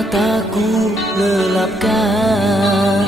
mataku lelapkan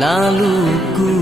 Lalu ku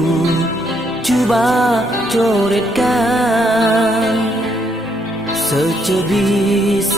coba coretkan. Secebis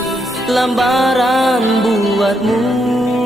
lambaran buatmu.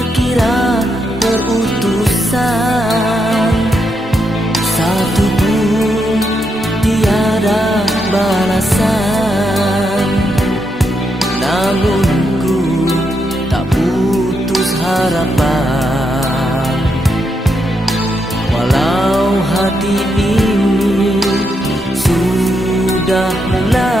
sudah lelah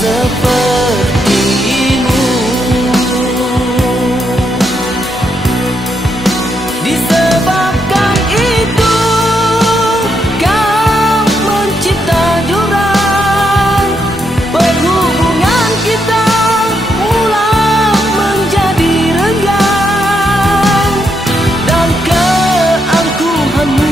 The.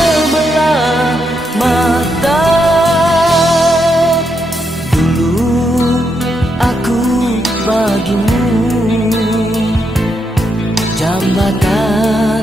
sebelah mata Dulu aku bagimu Jambatan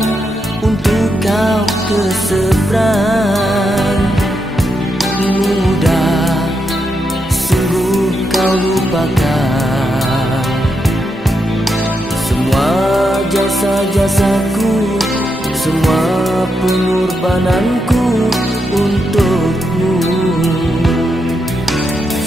untuk kau keseberang Mudah sungguh kau lupakan Semua jasa-jasaku semua untukmu.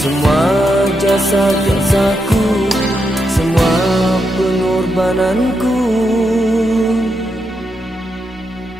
Semua jasa-jasaku Semua pengorbananku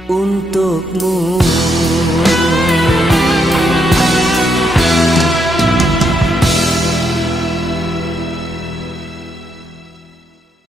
Untukmu.